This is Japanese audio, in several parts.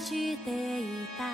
していた。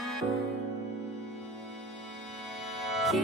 き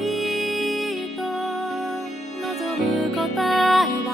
っと望む答えは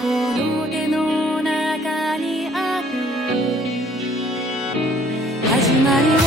この手の中にある。始まり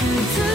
自。